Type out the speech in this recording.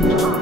Bye.